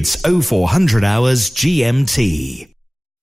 It's 0400 hours GMT.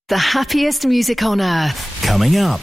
The happiest music on earth. Coming up.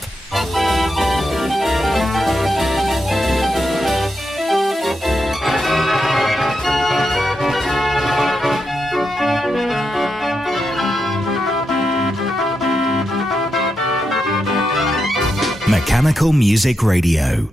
Mechanical Music Radio.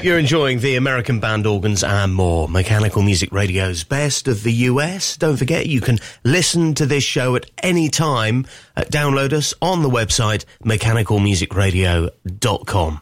Hope you're enjoying the American band organs and more. Mechanical Music Radio's best of the US. Don't forget you can listen to this show at any time. Uh, download us on the website mechanicalmusicradio.com.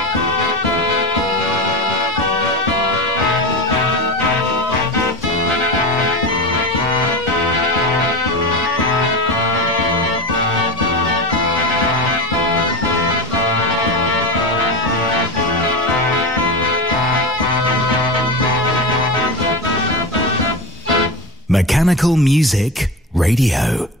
Music Radio.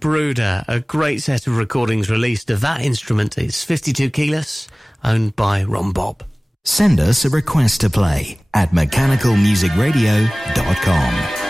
Bruder, a great set of recordings released of that instrument. It's 52 keyless, owned by Ron Bob. Send us a request to play at mechanicalmusicradio.com.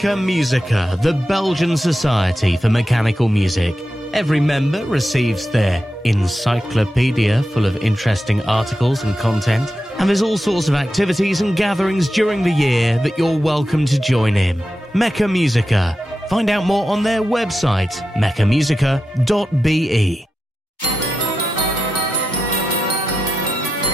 Mecha Musica, the Belgian Society for Mechanical Music. Every member receives their encyclopedia full of interesting articles and content, and there's all sorts of activities and gatherings during the year that you're welcome to join in. Mecha Musica. Find out more on their website, mechamusica.be.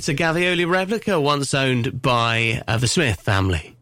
It's a Gavioli replica once owned by uh, the Smith family.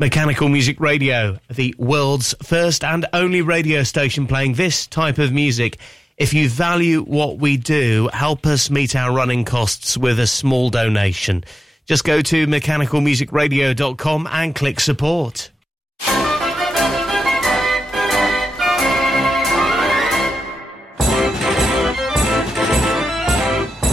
Mechanical Music Radio, the world's first and only radio station playing this type of music. If you value what we do, help us meet our running costs with a small donation. Just go to mechanicalmusicradio.com and click support.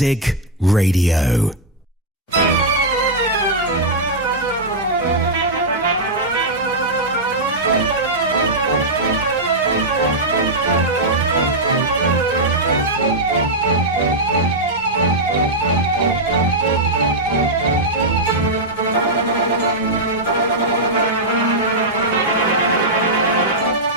Music Radio.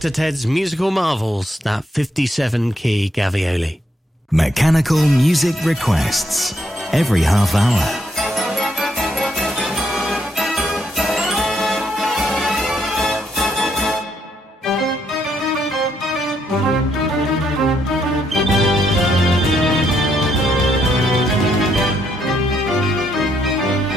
Dr. Ted's Musical Marvels, that 57 key Gavioli. Mechanical music requests every half hour.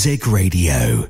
Music Radio.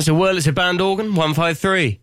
That's a Wurlitzer band organ, 153.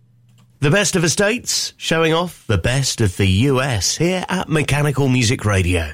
The best of estates, showing off the best of the US here at Mechanical Music Radio.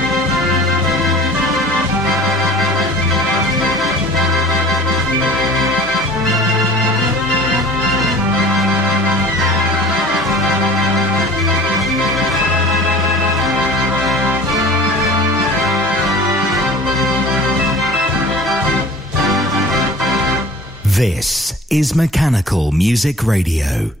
Music Radio.